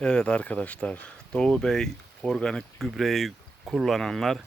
Evet arkadaşlar, Doğu Bey organik gübreyi kullananlar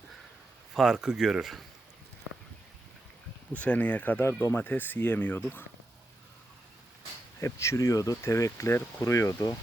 farkı görür. Bu seneye kadar domates yiyemiyorduk. Hep çürüyordu, tevekler kuruyordu.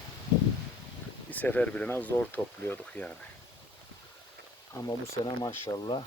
Bir sefer birine zor topluyorduk yani. Ama bu sene maşallah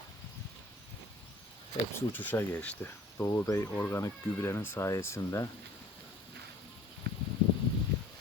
hepsi uçuşa geçti. Doğu Bey organik gübrenin sayesinde.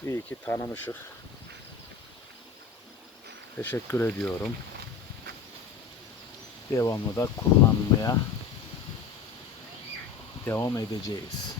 İyi ki tanımışık. Teşekkür ediyorum. Devamlı da kullanmaya devam edeceğiz.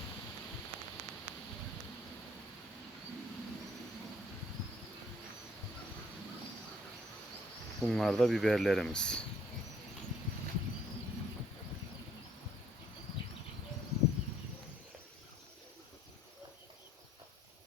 Bunlar da biberlerimiz.